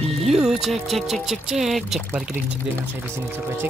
Yuk cek cek cek cek cek. Cek balik lagi cek dengan saya di sini coba cek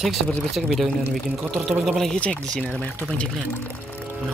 cek. Seperti biasa video ini bikin kotor. Topeng topeng lagi cek. Di sini ada banyak topeng cek lihat. No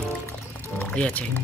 iya cek.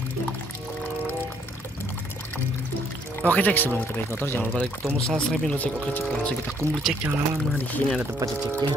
Oke cek. Sebelum bikin kotor jangan lupa like tombol subscribe dulu cek. Oke cek. Langsung kita kumpul cek. Jangan lama-lama. Di sini ada tempat cek ya.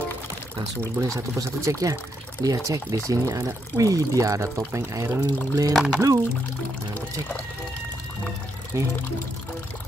Langsung kumpulin satu persatu cek ya. Dia cek. Di sini ada wih dia ada topeng Iron Blend Blue. Mantap cek nih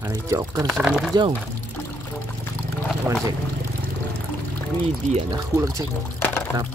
ada joker serambut hijau coba cek. Wih dia ada hulk cek. Tap.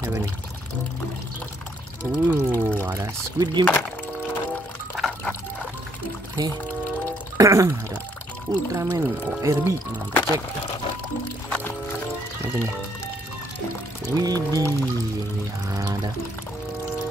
Apa nih uh ada squid game. Nih. Ada ultraman ORB mantap cek. Apa nih Widih, ini ada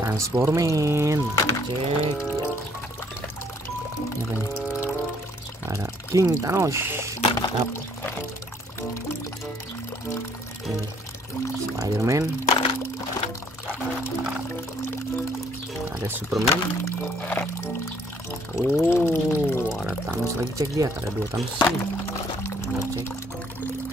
Transformen. Cek. Ini apa nih? Ada King Thanos. Mantap. Ini Spiderman. Ada Superman. Oh, ada Thanos lagi cek dia. Ada dua Thanos sih. Mantap cek.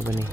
Apa nih?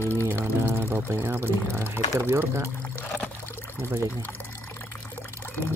ini ada topengnya apa nih ada hacker biorka ini apa cek nih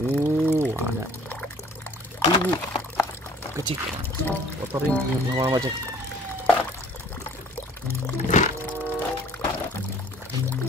uh ada ibu. Kecil. Kotorin lama-lama cek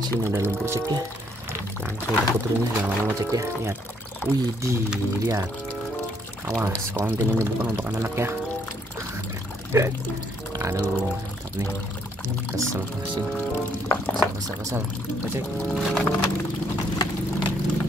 sini ada lumpur cek ya. Langsung jangan lama-lama cek ya. Lihat. Widih lihat. Awas konten ini bukan untuk anak-anak ya. Aduh mantap nih. Kesel kesel kesel kesel. Kesel cek.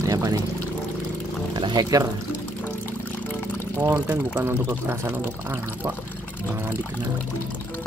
Ini apa nih? Ada hacker konten bukan untuk kekerasan untuk apa? Malah dikenal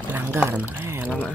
pelanggaran. Eh lama.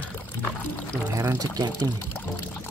Loh, heran cek yakin.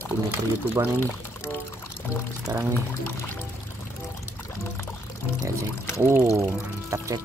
Punya per youtuber ini. Sekarang nih. Ya cek. Oh mantap cek.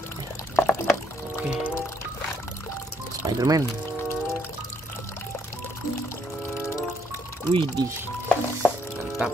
Oke. Spiderman. Widih, mantap.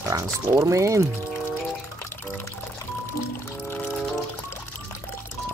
Transformen.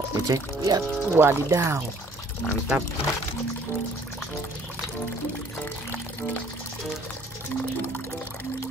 Oke cek, lihat, wadidaw, mantap.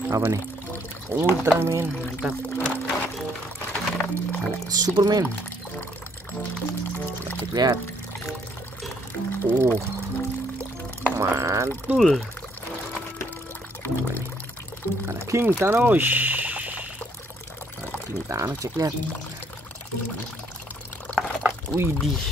Apa nih? Ultraman, mantap. Superman. Cek lihat. Oh, mantul ada King Thanos King Thanos cek lihat widih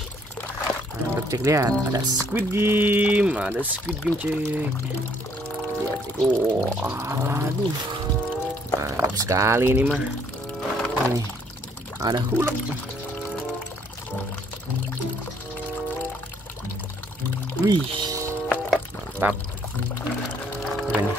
mantap cek lihat. Ada Squid Game. Ada Squid Game cek. Lihat cek. Oh aduh. Mantap sekali ini mah. Nih ada Hulk Wih, mantap. Nih?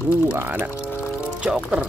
Uh, ada Joker.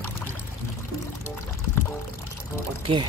Oke,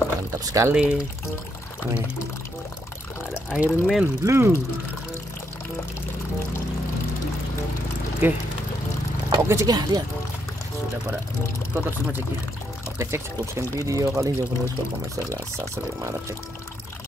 mantap sekali. Nih, ada Iron Man Blue. Oke, oke cek ya, lihat. Sudah pada kotor semua cek ya. Oke cek cukupkan video kali jangan lupa komen share subscribe mantap cek.